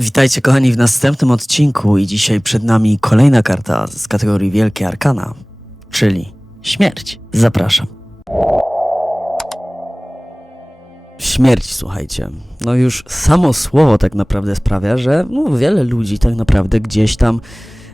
Witajcie kochani w następnym odcinku i dzisiaj przed nami kolejna karta z kategorii Wielkie Arkana, czyli śmierć. Zapraszam. Śmierć, słuchajcie. No już samo słowo tak naprawdę sprawia, że no, wiele ludzi tak naprawdę gdzieś tam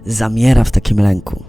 zamiera w takim lęku.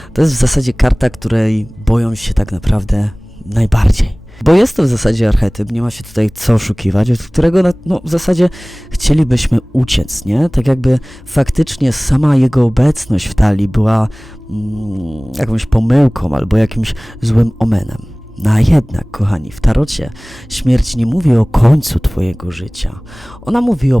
To jest w zasadzie karta, której boją się tak naprawdę najbardziej. Bo jest to w zasadzie archetyp, nie ma się tutaj co oszukiwać, od którego no, w zasadzie chcielibyśmy uciec, nie? Tak jakby faktycznie sama jego obecność w talii była mm, jakąś pomyłką albo jakimś złym omenem. No a jednak, kochani, w tarocie śmierć nie mówi o końcu twojego życia. Ona mówi o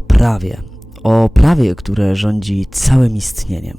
prawie. O prawie, które rządzi całym istnieniem,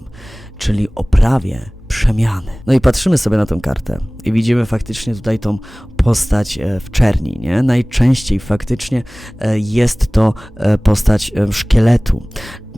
czyli o prawie przemiany. No i patrzymy sobie na tę kartę i widzimy faktycznie tutaj tą postać e, w czerni, nie? Najczęściej faktycznie e, jest to e, postać szkieletu,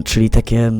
czyli takie,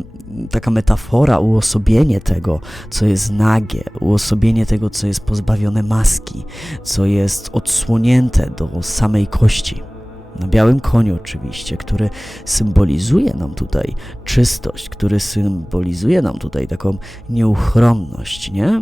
taka metafora, uosobienie tego, co jest nagie, uosobienie tego, co jest pozbawione maski, co jest odsłonięte do samej kości. Na białym koniu oczywiście, który symbolizuje nam tutaj czystość, który symbolizuje nam tutaj taką nieuchronność, nie?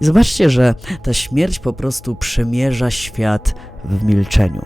I zobaczcie, że ta śmierć po prostu przemierza świat w milczeniu.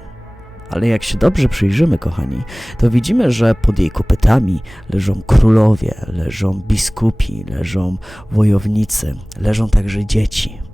Ale jak się dobrze przyjrzymy, kochani, to widzimy, że pod jej kopytami leżą królowie, leżą biskupi, leżą wojownicy, leżą także dzieci.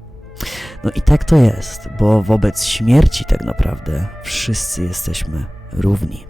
No i tak to jest, bo wobec śmierci tak naprawdę wszyscy jesteśmy równi.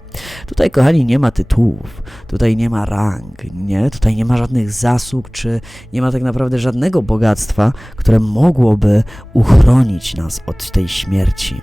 Tutaj, kochani, nie ma tytułów, tutaj nie ma rang, nie? Tutaj nie ma żadnych zasług, czy nie ma tak naprawdę żadnego bogactwa, które mogłoby uchronić nas od tej śmierci,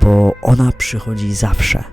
bo ona przychodzi zawsze.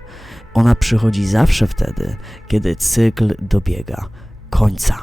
Ona przychodzi zawsze wtedy, kiedy cykl dobiega końca.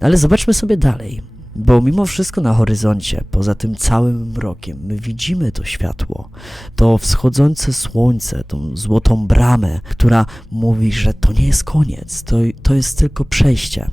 No ale zobaczmy sobie dalej. Bo mimo wszystko na horyzoncie, poza tym całym mrokiem, my widzimy to światło, to wschodzące słońce, tą złotą bramę, która mówi, że to nie jest koniec, to, to jest tylko przejście.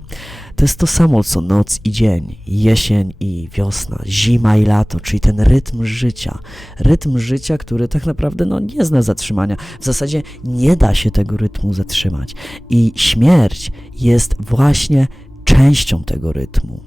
To jest to samo co noc i dzień, jesień i wiosna, zima i lato, czyli ten rytm życia. Rytm życia, który tak naprawdę no, nie zna zatrzymania. W zasadzie nie da się tego rytmu zatrzymać. I śmierć jest właśnie częścią tego rytmu.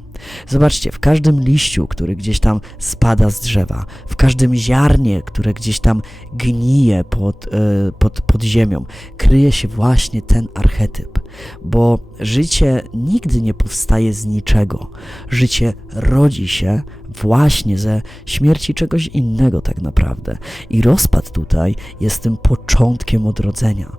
Zobaczcie, w każdym liściu, który gdzieś tam spada z drzewa, w każdym ziarnie, które gdzieś tam gnije pod, e, pod, pod ziemią, kryje się właśnie ten archetyp. Bo życie nigdy nie powstaje z niczego. Życie rodzi się właśnie ze śmierci czegoś innego, tak naprawdę. I rozpad tutaj jest tym początkiem odrodzenia.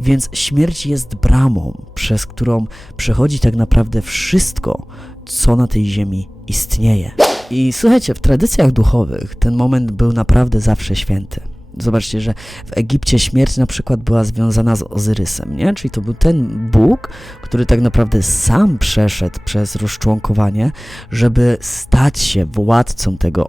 Więc śmierć jest bramą, przez którą przechodzi tak naprawdę wszystko, co na tej ziemi istnieje. I słuchajcie, w tradycjach duchowych ten moment był naprawdę zawsze święty. Zobaczcie, że w Egipcie śmierć na przykład była związana z Ozyrysem, nie? Czyli to był ten Bóg, który tak naprawdę sam przeszedł przez rozczłonkowanie, żeby stać się władcą tego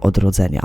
odrodzenia.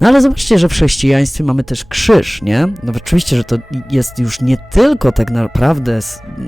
No ale zobaczcie, że w chrześcijaństwie mamy też krzyż, nie? No oczywiście, że to jest już nie tylko tak naprawdę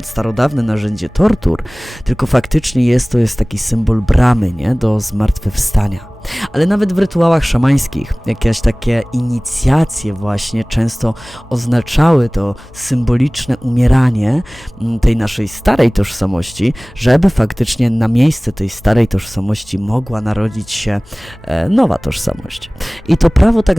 starodawne narzędzie tortur, tylko faktycznie jest to jest taki symbol bramy, nie? Do zmartwychwstania. Ale nawet w rytuałach szamańskich jakieś takie inicjacje właśnie często oznaczały to symboliczne umieranie mm, tej naszej starej tożsamości, żeby faktycznie na miejsce tej starej tożsamości mogła narodzić się e, nowa tożsamość. I to prawo tak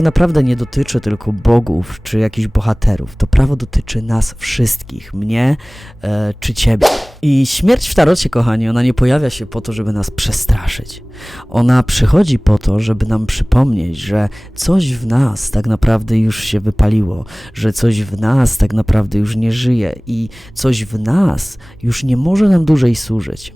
naprawdę nie dotyczy tylko bogów czy jakichś bohaterów. To prawo dotyczy nas wszystkich, mnie e, czy ciebie. I śmierć w tarocie, kochani, ona nie pojawia się po to, żeby nas przestraszyć. Ona przychodzi po to, żeby nam przypomnieć, że coś w nas tak naprawdę już się wypaliło, że coś w nas tak naprawdę już nie żyje i coś w nas już nie może nam dłużej służyć.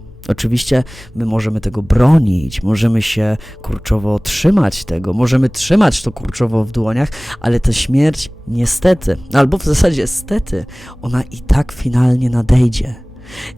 Oczywiście my możemy tego bronić, możemy się kurczowo trzymać tego, możemy trzymać to kurczowo w dłoniach, ale ta śmierć niestety, albo w zasadzie stety, ona i tak finalnie nadejdzie.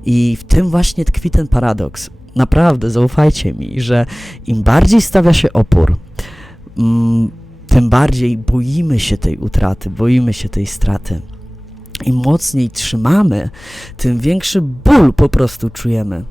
I w tym właśnie tkwi ten paradoks. Naprawdę, zaufajcie mi, że im bardziej stawia się opór, mm, tym bardziej boimy się tej utraty, boimy się tej straty. Im mocniej trzymamy, tym większy ból po prostu czujemy.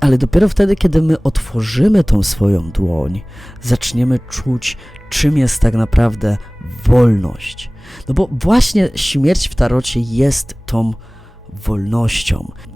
Ale dopiero wtedy, kiedy my otworzymy tą swoją dłoń, zaczniemy czuć, czym jest tak naprawdę wolność. No bo właśnie śmierć w tarocie jest tą wolnością.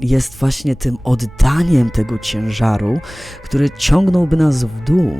Jest właśnie tym oddaniem tego ciężaru, który ciągnąłby nas w dół.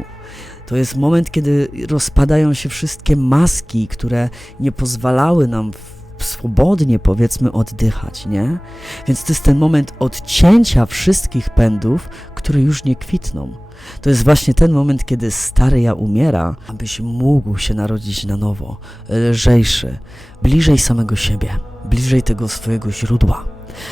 To jest moment, kiedy rozpadają się wszystkie maski, które nie pozwalały nam swobodnie, powiedzmy, oddychać, nie? Więc to jest ten moment odcięcia wszystkich pędów, które już nie kwitną. To jest właśnie ten moment, kiedy stary ja umiera, abyś mógł się narodzić na nowo, lżejszy, bliżej samego siebie, bliżej tego swojego źródła.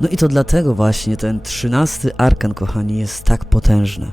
No i to dlatego właśnie ten trzynasty arkan, kochani, jest tak potężny.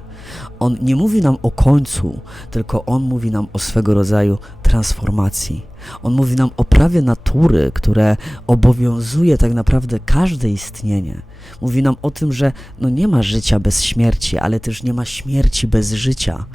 On nie mówi nam o końcu, tylko on mówi nam o swego rodzaju transformacji. On mówi nam o prawie natury, które obowiązuje tak naprawdę każde istnienie. Mówi nam o tym, że no nie ma życia bez śmierci, ale też nie ma śmierci bez życia.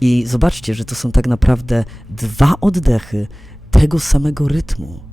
I zobaczcie, że to są tak naprawdę dwa oddechy tego samego rytmu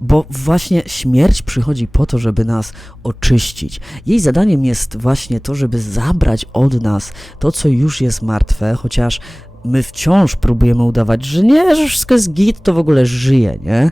bo właśnie śmierć przychodzi po to, żeby nas oczyścić. Jej zadaniem jest właśnie to, żeby zabrać od nas to, co już jest martwe, chociaż my wciąż próbujemy udawać, że nie, że wszystko jest git, to w ogóle żyje, nie?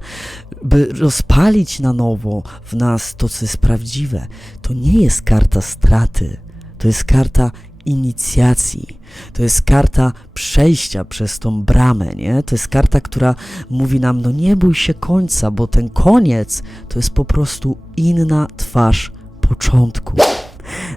By rozpalić na nowo w nas to, co jest prawdziwe. To nie jest karta straty, to jest karta inicjacji. To jest karta przejścia przez tą bramę, nie? To jest karta, która mówi nam, no nie bój się końca, bo ten koniec to jest po prostu inna twarz początku.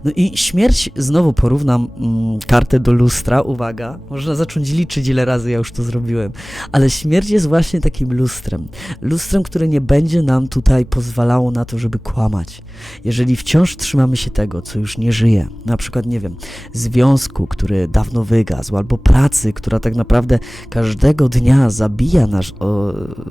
No i śmierć, znowu porównam mm, kartę do lustra, uwaga, można zacząć liczyć ile razy ja już to zrobiłem, ale śmierć jest właśnie takim lustrem. Lustrem, które nie będzie nam tutaj pozwalało na to, żeby kłamać. Jeżeli wciąż trzymamy się tego, co już nie żyje, na przykład, nie wiem, związku, który dawno wygasł, albo pracy, która tak naprawdę każdego dnia zabija nas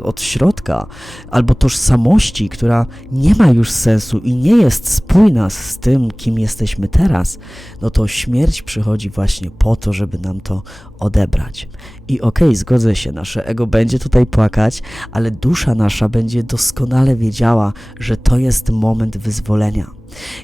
od środka, albo tożsamości, która nie ma już sensu i nie jest spójna z tym, kim jesteśmy teraz, no to śmierć przychodzi właśnie po to, żeby nam to odebrać. I okej, okay, zgodzę się, nasze ego będzie tutaj płakać, ale dusza nasza będzie doskonale wiedziała, że to jest moment wyzwolenia.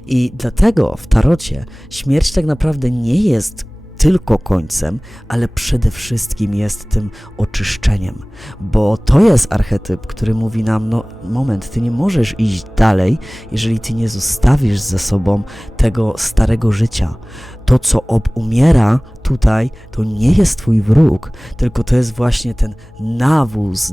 I dlatego w tarocie śmierć tak naprawdę nie jest tylko końcem, ale przede wszystkim jest tym oczyszczeniem, bo to jest archetyp, który mówi nam, no moment, ty nie możesz iść dalej, jeżeli ty nie zostawisz za sobą tego starego życia. To, co obumiera tutaj, to nie jest twój wróg, tylko to jest właśnie ten nawóz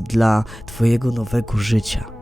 dla twojego nowego życia.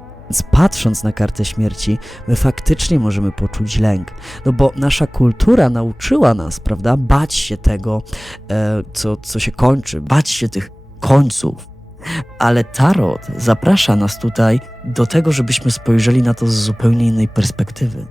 Patrząc na kartę śmierci, my faktycznie możemy poczuć lęk. No bo nasza kultura nauczyła nas, prawda, bać się tego, e, co, co się kończy, bać się tych końców. Ale tarot zaprasza nas tutaj do tego, żebyśmy spojrzeli na to z zupełnie innej perspektywy.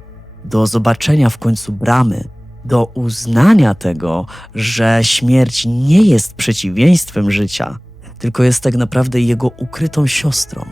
Do zobaczenia w końcu bramy, do uznania tego, że śmierć nie jest przeciwieństwem życia, tylko jest tak naprawdę jego ukrytą siostrą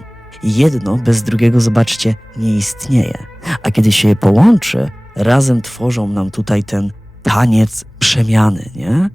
jedno bez drugiego, zobaczcie, nie istnieje. A kiedy się je połączy, razem tworzą nam tutaj ten taniec przemiany, nie?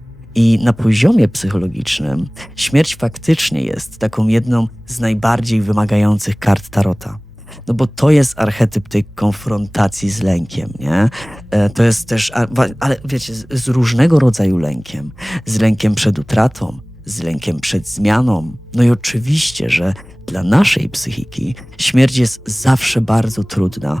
I na poziomie psychologicznym śmierć faktycznie jest taką jedną z najbardziej wymagających kart tarota. No bo to jest archetyp tej konfrontacji z lękiem, nie? E, to jest też, ale wiecie, z różnego rodzaju lękiem. Z lękiem przed utratą, z lękiem przed zmianą. No i oczywiście, że dla naszej psychiki śmierć jest zawsze bardzo trudna.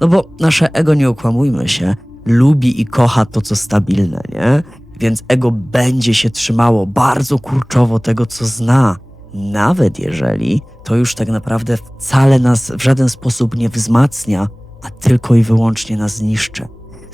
No bo nasze ego, nie okłamujmy się, lubi i kocha to, co stabilne, nie? Więc ego będzie się trzymało bardzo kurczowo tego, co zna, nawet jeżeli to już tak naprawdę wcale nas w żaden sposób nie wzmacnia, a tylko i wyłącznie nas niszczy.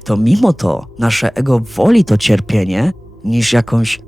To mimo to nasze ego woli to cierpienie niż jakąś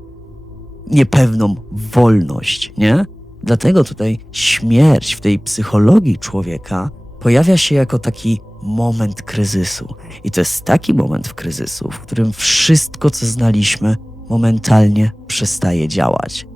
niepewną wolność, nie? Dlatego tutaj śmierć w tej psychologii człowieka pojawia się jako taki moment kryzysu. I to jest taki moment w kryzysu, w którym wszystko, co znaliśmy, momentalnie przestaje działać.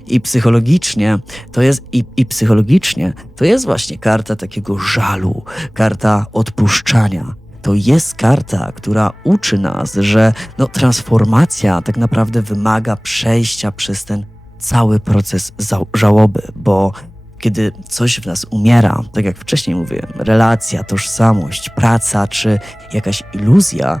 I psychologicznie to jest, i, i psychologicznie to jest właśnie karta takiego żalu, karta odpuszczania. To jest karta, która uczy nas, że no, transformacja tak naprawdę wymaga przejścia przez ten cały proces żałoby, bo kiedy coś w nas umiera, tak jak wcześniej mówiłem, relacja, tożsamość, praca czy jakaś iluzja,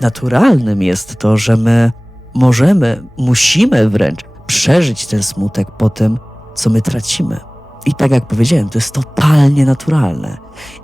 naturalnym jest to, że my możemy, musimy wręcz przeżyć ten smutek po tym, co my tracimy. I tak jak powiedziałem, to jest totalnie naturalne.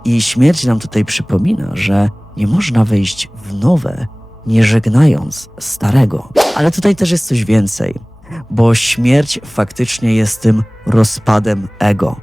I śmierć nam tutaj przypomina, że nie można wejść w nowe, nie żegnając starego. Ale tutaj też jest coś więcej, bo śmierć faktycznie jest tym rozpadem ego,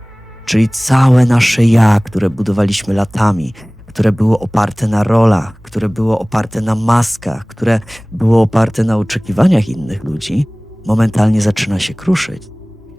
czyli całe nasze ja, które budowaliśmy latami, które było oparte na rolach, które było oparte na maskach, które było oparte na oczekiwaniach innych ludzi, momentalnie zaczyna się kruszyć.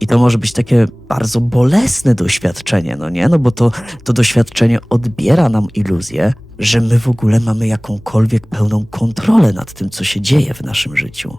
I to może być takie bardzo bolesne doświadczenie, no nie? No bo to, to doświadczenie odbiera nam iluzję, że my w ogóle mamy jakąkolwiek pełną kontrolę nad tym, co się dzieje w naszym życiu.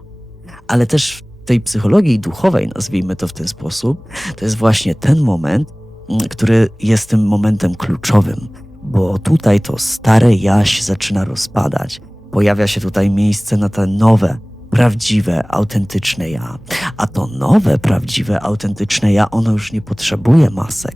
Ale też w tej psychologii duchowej, nazwijmy to w ten sposób, to jest właśnie ten moment, mm, który jest tym momentem kluczowym, bo tutaj to stare jaś zaczyna rozpadać. Pojawia się tutaj miejsce na te nowe, prawdziwe, autentyczne ja. A to nowe, prawdziwe, autentyczne ja, ono już nie potrzebuje masek.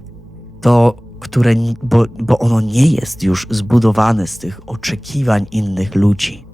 To, które, bo, bo ono nie jest już zbudowane z tych oczekiwań innych ludzi.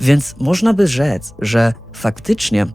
Więc można by rzec, że faktycznie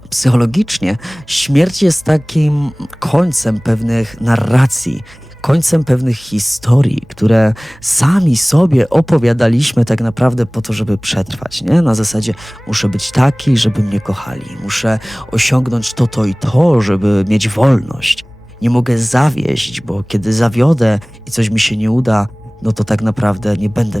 psychologicznie śmierć jest takim końcem pewnych narracji, końcem pewnych historii, które sami sobie opowiadaliśmy tak naprawdę po to, żeby przetrwać, nie? Na zasadzie muszę być taki, żeby mnie kochali, muszę osiągnąć to, to i to, żeby mieć wolność. Nie mogę zawieść, bo kiedy zawiodę i coś mi się nie uda, no to tak naprawdę nie będę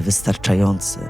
wystarczający.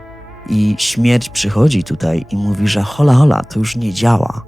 I śmierć przychodzi tutaj i mówi, że hola, hola, to już nie działa.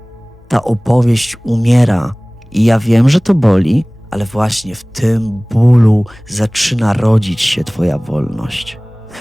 Ta opowieść umiera. I ja wiem, że to boli, ale właśnie w tym bólu zaczyna rodzić się Twoja wolność.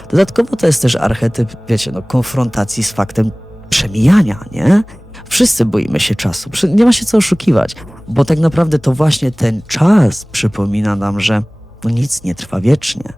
Dodatkowo to jest też archetyp, wiecie, no, konfrontacji z faktem przemijania, nie? Wszyscy boimy się czasu, nie ma się co oszukiwać, bo tak naprawdę to właśnie ten czas przypomina nam, że no nic nie trwa wiecznie.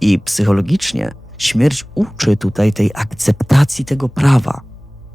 I psychologicznie śmierć uczy tutaj tej akceptacji tego prawa.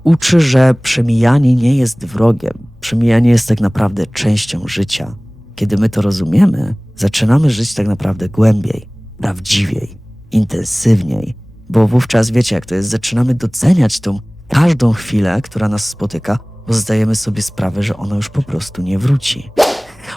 Uczy, że przemijanie nie jest wrogiem, przemijanie jest tak naprawdę częścią życia. Kiedy my to rozumiemy, zaczynamy żyć tak naprawdę głębiej, prawdziwiej, intensywniej, bo wówczas wiecie, jak to jest, zaczynamy doceniać tą każdą chwilę, która nas spotyka, bo zdajemy sobie sprawę, że ona już po prostu nie wróci.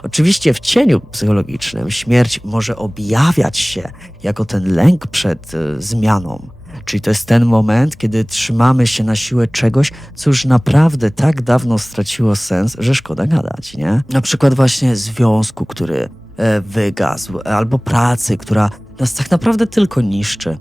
Oczywiście w cieniu psychologicznym śmierć może objawiać się jako ten lęk przed y, zmianą, Czyli to jest ten moment, kiedy trzymamy się na siłę czegoś, co już naprawdę tak dawno straciło sens, że szkoda gadać, nie? Na przykład właśnie związku, który e, wygasł, albo pracy, która nas tak naprawdę tylko niszczy.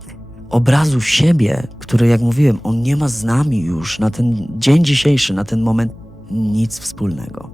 Obrazu siebie, który, jak mówiłem, on nie ma z nami już na ten dzień dzisiejszy, na ten moment nic wspólnego.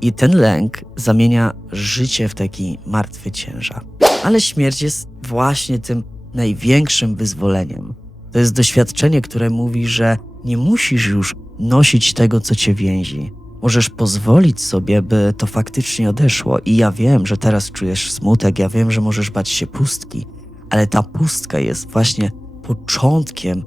I ten lęk zamienia życie w taki martwy ciężar. Ale śmierć jest właśnie tym największym wyzwoleniem. To jest doświadczenie, które mówi, że nie musisz już nosić tego, co cię więzi. Możesz pozwolić sobie, by to faktycznie odeszło. I ja wiem, że teraz czujesz smutek, ja wiem, że możesz bać się pustki, ale ta pustka jest właśnie początkiem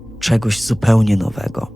czegoś zupełnie nowego.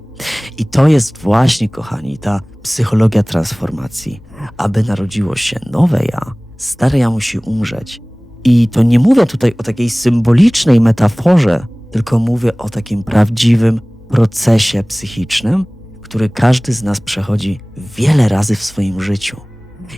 I to jest właśnie, kochani, ta psychologia transformacji. Aby narodziło się nowe ja, stare ja musi umrzeć. I to nie mówię tutaj o takiej symbolicznej metaforze, tylko mówię o takim prawdziwym procesie psychicznym, który każdy z nas przechodzi wiele razy w swoim życiu.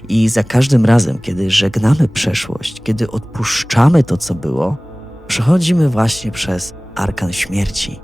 I za każdym razem, kiedy żegnamy przeszłość, kiedy odpuszczamy to, co było, przechodzimy właśnie przez arkan śmierci.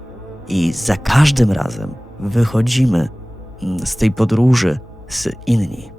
I za każdym razem wychodzimy mm, z tej podróży z inni.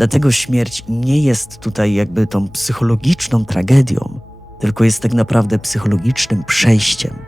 Dlatego śmierć nie jest tutaj jakby tą psychologiczną tragedią, tylko jest tak naprawdę psychologicznym przejściem.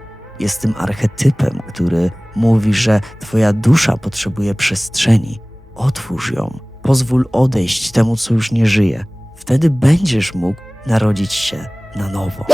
Jest tym archetypem, który mówi, że Twoja dusza potrzebuje przestrzeni. Otwórz ją, pozwól odejść temu, co już nie żyje. Wtedy będziesz mógł narodzić się na nowo.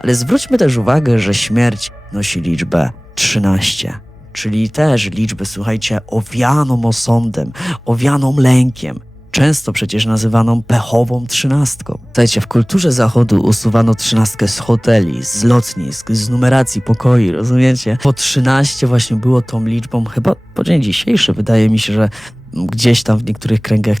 Ale zwróćmy też uwagę, że śmierć nosi liczbę 13, czyli też liczbę, słuchajcie, owianą osądem, owianą lękiem, często przecież nazywaną pechową trzynastką. Słuchajcie, w kulturze zachodu usuwano trzynastkę z hoteli, z lotnisk, z numeracji pokoi, rozumiecie? Po 13 właśnie było tą liczbą, chyba po dzień dzisiejszy wydaje mi się, że gdzieś tam w niektórych kręgach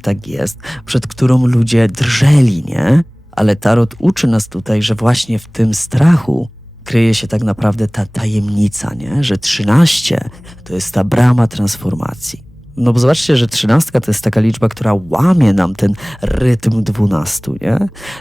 tak jest, przed którą ludzie drżeli, nie? Ale Tarot uczy nas tutaj, że właśnie w tym strachu kryje się tak naprawdę ta tajemnica, nie? Że 13 to jest ta brama transformacji. No bo zobaczcie, że trzynastka to jest taka liczba, która łamie nam ten rytm dwunastu, nie?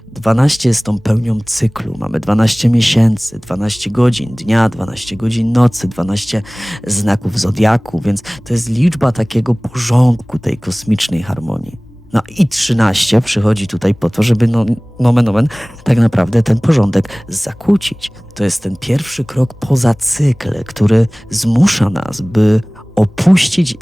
Dwanaście jest tą pełnią cyklu. Mamy dwanaście miesięcy, dwanaście godzin dnia, dwanaście godzin nocy, dwanaście znaków zodiaku, więc to jest liczba takiego porządku tej kosmicznej harmonii. No i 13 przychodzi tutaj po to, żeby no, nomen omen tak naprawdę ten porządek zakłócić. To jest ten pierwszy krok poza cykl, który zmusza nas, by opuścić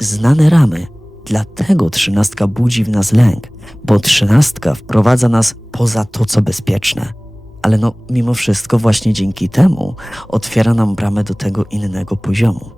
znane ramy. Dlatego trzynastka budzi w nas lęk, bo trzynastka wprowadza nas poza to, co bezpieczne. Ale no, mimo wszystko, właśnie dzięki temu otwiera nam bramę do tego innego poziomu.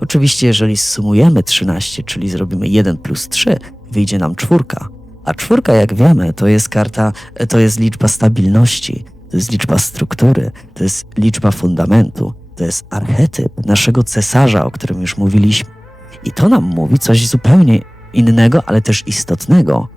Oczywiście, jeżeli sumujemy 13, czyli zrobimy 1 plus 3, wyjdzie nam czwórka. A czwórka, jak wiemy, to jest karta, to jest liczba stabilności, to jest liczba struktury, to jest liczba fundamentu, to jest archetyp naszego cesarza, o którym już mówiliśmy. I to nam mówi coś zupełnie innego, ale też istotnego,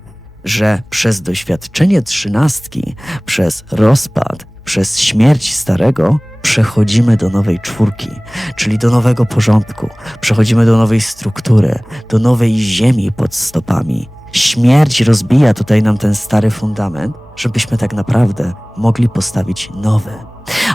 że przez doświadczenie trzynastki, przez rozpad, przez śmierć starego, przechodzimy do nowej czwórki, czyli do nowego porządku, przechodzimy do nowej struktury, do nowej ziemi pod stopami. Śmierć rozbija tutaj nam ten stary fundament, żebyśmy tak naprawdę mogli postawić nowy.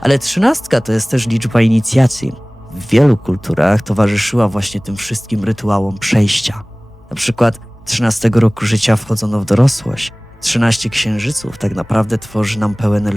Ale trzynastka to jest też liczba inicjacji. W wielu kulturach towarzyszyła właśnie tym wszystkim rytuałom przejścia. Na przykład 13 roku życia wchodzono w dorosłość. 13 księżyców tak naprawdę tworzy nam pełen e,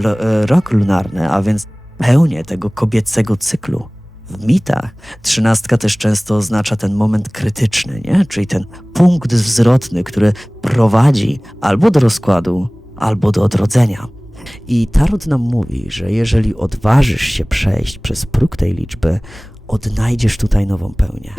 rok lunarny, a więc pełnię tego kobiecego cyklu. W mitach trzynastka też często oznacza ten moment krytyczny, nie? czyli ten punkt zwrotny, który prowadzi albo do rozkładu, albo do odrodzenia. I Tarot nam mówi, że jeżeli odważysz się przejść przez próg tej liczby, odnajdziesz tutaj nową pełnię.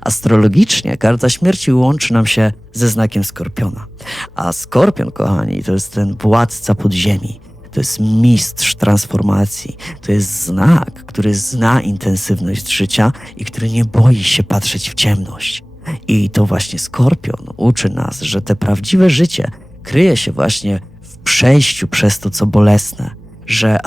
Astrologicznie karta śmierci łączy nam się ze znakiem skorpiona. A skorpion, kochani, to jest ten władca podziemi, to jest mistrz transformacji, to jest znak, który zna intensywność życia i który nie boi się patrzeć w ciemność. I to właśnie skorpion uczy nas, że te prawdziwe życie kryje się właśnie w przejściu przez to, co bolesne, że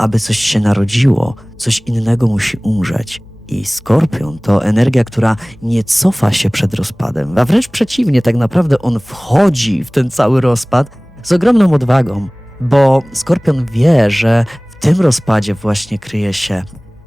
aby coś się narodziło, coś innego musi umrzeć. I skorpion to energia, która nie cofa się przed rozpadem, a wręcz przeciwnie, tak naprawdę on wchodzi w ten cały rozpad z ogromną odwagą, bo Skorpion wie, że w tym rozpadzie właśnie kryje się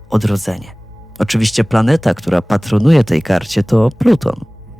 odrodzenie. Oczywiście planeta, która patronuje tej karcie, to Pluton.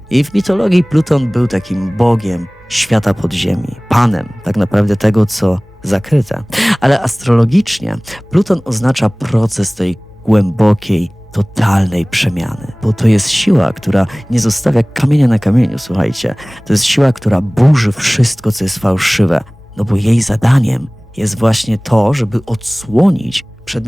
I w mitologii Pluton był takim bogiem świata podziemi, panem tak naprawdę tego, co zakryte. Ale astrologicznie Pluton oznacza proces tej głębokiej, totalnej przemiany, bo to jest siła, która nie zostawia kamienia na kamieniu, słuchajcie. To jest siła, która burzy wszystko, co jest fałszywe, no bo jej zadaniem jest właśnie to, żeby odsłonić przed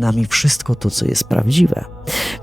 nami wszystko to, co jest prawdziwe.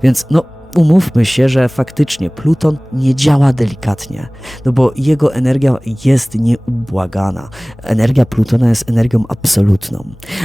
Więc no, umówmy się, że faktycznie Pluton nie działa delikatnie, no bo jego energia jest nieubłagana. Energia Plutona jest energią absolutną.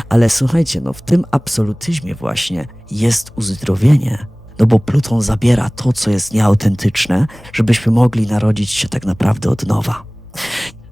Ale słuchajcie, no w tym absolutyzmie właśnie jest uzdrowienie. No bo Pluton zabiera to, co jest nieautentyczne, żebyśmy mogli narodzić się tak naprawdę od nowa.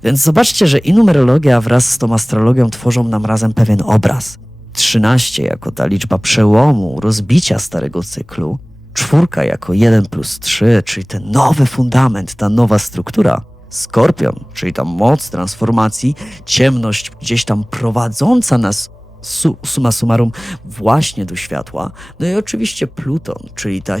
Więc zobaczcie, że i numerologia wraz z tą astrologią tworzą nam razem pewien obraz. 13 jako ta liczba przełomu, rozbicia starego cyklu, czwórka jako 1 plus 3, czyli ten nowy fundament, ta nowa struktura, skorpion, czyli ta moc transformacji, ciemność gdzieś tam prowadząca nas su, summa summarum właśnie do światła, no i oczywiście Pluton, czyli ta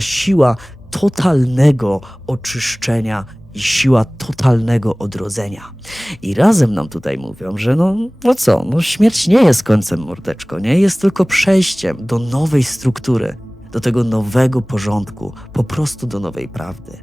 siła totalnego oczyszczenia i siła totalnego odrodzenia. I razem nam tutaj mówią, że no, no co, no śmierć nie jest końcem mordeczko, nie? Jest tylko przejściem do nowej struktury, do tego nowego porządku, po prostu do nowej prawdy.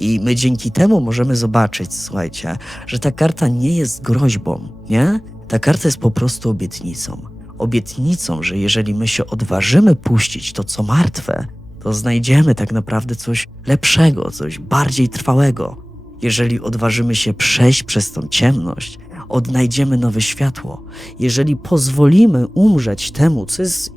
I my dzięki temu możemy zobaczyć, słuchajcie, że ta karta nie jest groźbą, nie? Ta karta jest po prostu obietnicą. Obietnicą, że jeżeli my się odważymy puścić to, co martwe, to znajdziemy tak naprawdę coś lepszego, coś bardziej trwałego, jeżeli odważymy się przejść przez tą ciemność, odnajdziemy nowe światło. Jeżeli pozwolimy umrzeć temu, co jest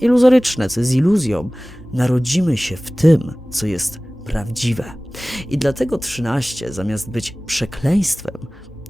iluzoryczne, co jest iluzją, narodzimy się w tym, co jest prawdziwe. I dlatego 13, zamiast być przekleństwem,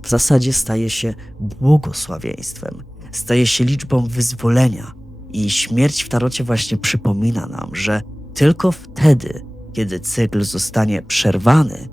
w zasadzie staje się błogosławieństwem, staje się liczbą wyzwolenia. I śmierć w tarocie właśnie przypomina nam, że tylko wtedy, kiedy cykl zostanie przerwany,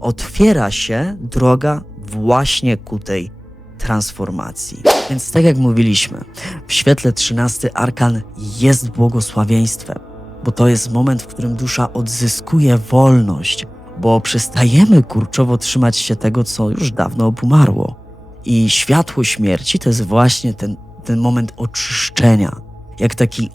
otwiera się droga właśnie ku tej transformacji. Więc tak jak mówiliśmy, w świetle 13 arkan jest błogosławieństwem, bo to jest moment, w którym dusza odzyskuje wolność, bo przestajemy kurczowo trzymać się tego, co już dawno obumarło. I światło śmierci to jest właśnie ten, ten moment oczyszczenia, jak taki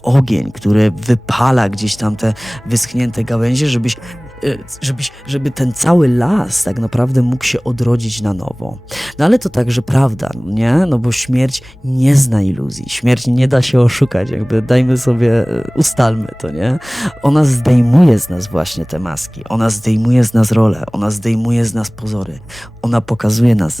ogień, który wypala gdzieś tam te wyschnięte gałęzie, żebyś Y, żebyś, żeby ten cały las tak naprawdę mógł się odrodzić na nowo. No ale to także prawda, no nie? No bo śmierć nie zna iluzji. Śmierć nie da się oszukać, jakby dajmy sobie, y, ustalmy to, nie? Ona zdejmuje z nas właśnie te maski. Ona zdejmuje z nas rolę. Ona zdejmuje z nas pozory. Ona pokazuje nas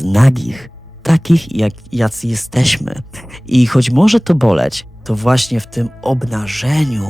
nagich, takich jak jacy jesteśmy. I choć może to boleć, to właśnie w tym obnażeniu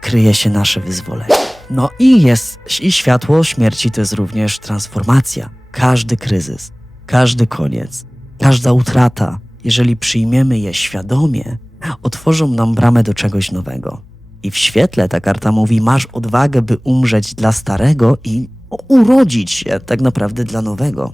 kryje się nasze wyzwolenie. No i jest i światło śmierci to jest również transformacja. Każdy kryzys, każdy koniec, każda utrata, jeżeli przyjmiemy je świadomie, otworzą nam bramę do czegoś nowego. I w świetle ta karta mówi: Masz odwagę, by umrzeć dla starego i urodzić się tak naprawdę dla nowego.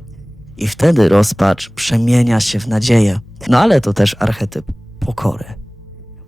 I wtedy rozpacz przemienia się w nadzieję. No ale to też archetyp pokory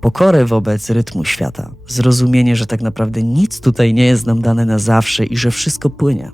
pokorę wobec rytmu świata, zrozumienie, że tak naprawdę nic tutaj nie jest nam dane na zawsze i że wszystko płynie.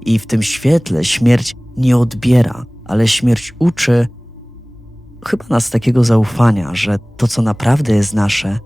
I w tym świetle śmierć nie odbiera, ale śmierć uczy chyba nas takiego zaufania, że to, co naprawdę jest nasze,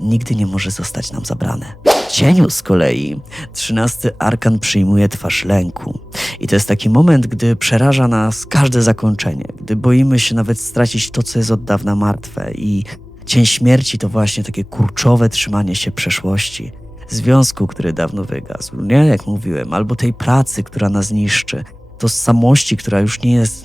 nigdy nie może zostać nam zabrane. Cieniu z kolei trzynasty arkan przyjmuje twarz lęku. I to jest taki moment, gdy przeraża nas każde zakończenie, gdy boimy się nawet stracić to, co jest od dawna martwe i Cień śmierci to właśnie takie kurczowe trzymanie się przeszłości, związku, który dawno wygasł, nie? Jak mówiłem, albo tej pracy, która nas niszczy, to samości, która już nie jest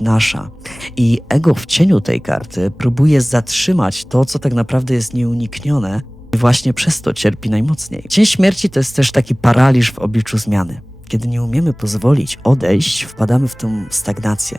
nasza. I ego w cieniu tej karty próbuje zatrzymać to, co tak naprawdę jest nieuniknione, właśnie przez to cierpi najmocniej. Cień śmierci to jest też taki paraliż w obliczu zmiany. Kiedy nie umiemy pozwolić odejść, wpadamy w tą stagnację.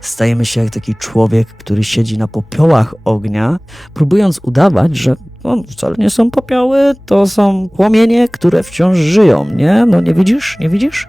Stajemy się jak taki człowiek, który siedzi na popiołach ognia, próbując udawać, że no, wcale nie są popioły, to są płomienie, które wciąż żyją, nie? No nie widzisz? Nie widzisz?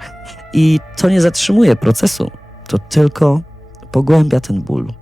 I to nie zatrzymuje procesu, to tylko pogłębia ten ból.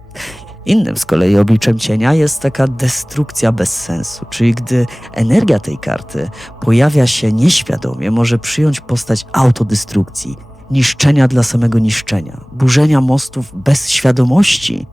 Innym z kolei obliczem cienia jest taka destrukcja bez sensu, czyli gdy energia tej karty pojawia się nieświadomie, może przyjąć postać autodestrukcji, niszczenia dla samego niszczenia, burzenia mostów bez świadomości,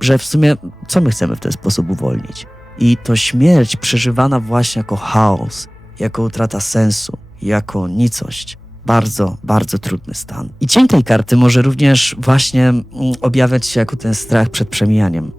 że w sumie co my chcemy w ten sposób uwolnić? I to śmierć przeżywana właśnie jako chaos, jako utrata sensu, jako nicość bardzo, bardzo trudny stan. I cień tej karty może również właśnie mm, objawiać się jako ten strach przed przemijaniem.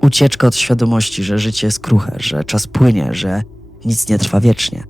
Ucieczka od świadomości, że życie jest kruche, że czas płynie, że nic nie trwa wiecznie.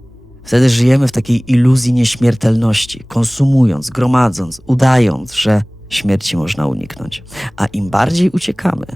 Wtedy żyjemy w takiej iluzji nieśmiertelności, konsumując, gromadząc, udając, że śmierci można uniknąć. A im bardziej uciekamy,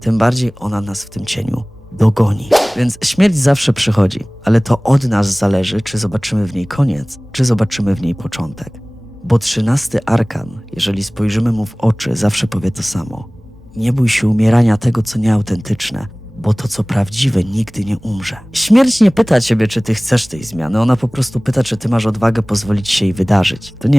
tym bardziej ona nas w tym cieniu dogoni. Więc śmierć zawsze przychodzi, ale to od nas zależy, czy zobaczymy w niej koniec, czy zobaczymy w niej początek. Bo trzynasty arkan, jeżeli spojrzymy mu w oczy, zawsze powie to samo. Nie bój się umierania tego, co nieautentyczne, bo to, co prawdziwe, nigdy nie umrze. Śmierć nie pyta ciebie, czy ty chcesz tej zmiany, ona po prostu pyta, czy ty masz odwagę pozwolić się jej wydarzyć. To nie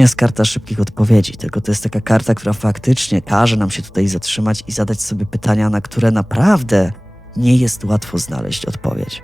jest karta szybkich odpowiedzi, tylko to jest taka karta, która faktycznie każe nam się tutaj zatrzymać i zadać sobie pytania, na które naprawdę nie jest łatwo znaleźć odpowiedź.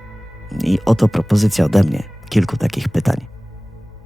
I oto propozycja ode mnie kilku takich pytań.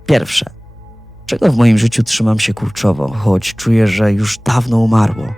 Pierwsze. Czego w moim życiu trzymam się kurczowo, choć czuję, że już dawno umarło?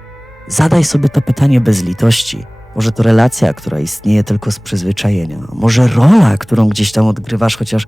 Zadaj sobie to pytanie bez litości. Może to relacja, która istnieje tylko z przyzwyczajenia. Może rola, którą gdzieś tam odgrywasz, chociaż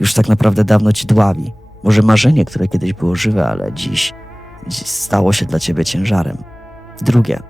już tak naprawdę dawno ci dławi. Może marzenie, które kiedyś było żywe, ale dziś, dziś stało się dla ciebie ciężarem. Drugie.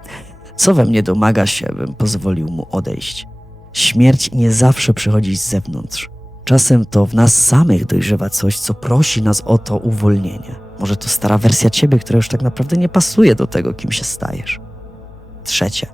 Co we mnie domaga się, bym pozwolił mu odejść? Śmierć nie zawsze przychodzi z zewnątrz. Czasem to w nas samych dojrzewa coś, co prosi nas o to uwolnienie. Może to stara wersja ciebie, która już tak naprawdę nie pasuje do tego, kim się stajesz. Trzecie.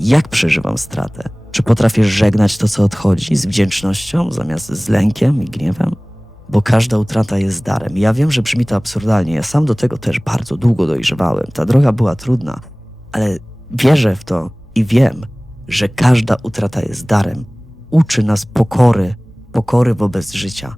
Jak przeżywam stratę? Czy potrafię żegnać to, co odchodzi, z wdzięcznością zamiast z lękiem i gniewem? Bo każda utrata jest darem. Ja wiem, że brzmi to absurdalnie. Ja sam do tego też bardzo długo dojrzewałem. Ta droga była trudna, ale Wierzę w to i wiem, że każda utrata jest darem. Uczy nas pokory, pokory wobec życia.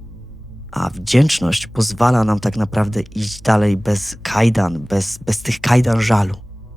a wdzięczność pozwala nam tak naprawdę iść dalej bez kajdan, bez, bez tych kajdan żalu.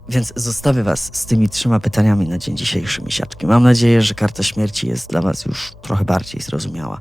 Więc zostawię Was z tymi trzema pytaniami na dzień dzisiejszy, misiaczki. Mam nadzieję, że karta śmierci jest dla Was już trochę bardziej zrozumiała.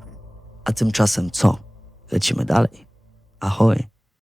A tymczasem co? Lecimy dalej. Ahoj.